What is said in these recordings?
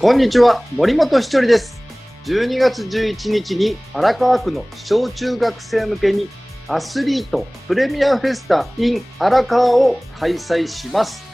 こんにちは、森本しちょりです。12月11日に荒川区の小中学生向けにアスリートプレミアフェスタ in 荒川を開催します。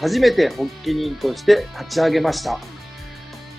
初めて発起人として立ち上げました。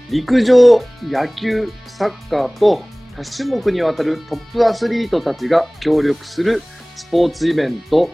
陸上、野球、サッカーと多種目にわたるトップアスリートたちが協力するスポーツイベント、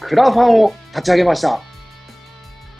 クラファンを立ち上げました。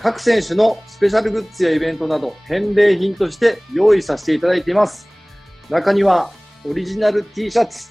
各選手のスペシャルグッズやイベントなど返礼品として用意させていただいています。中にはオリジナル T シャツ、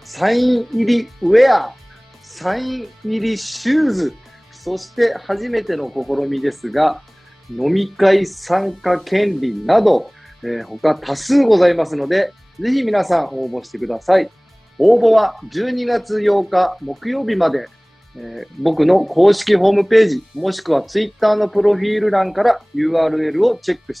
サイン入りウェア、サイン入りシューズ、そして初めての試みですが、飲み会参加権利など、えー、他多数ございますので、ぜひ皆さん応募してください。応募は12月8日木曜日までえー僕の公式ホームページ、もしくは Twitter のプロフィール欄から URL をチェックし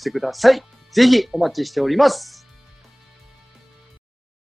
てください。ぜひお待ちしております。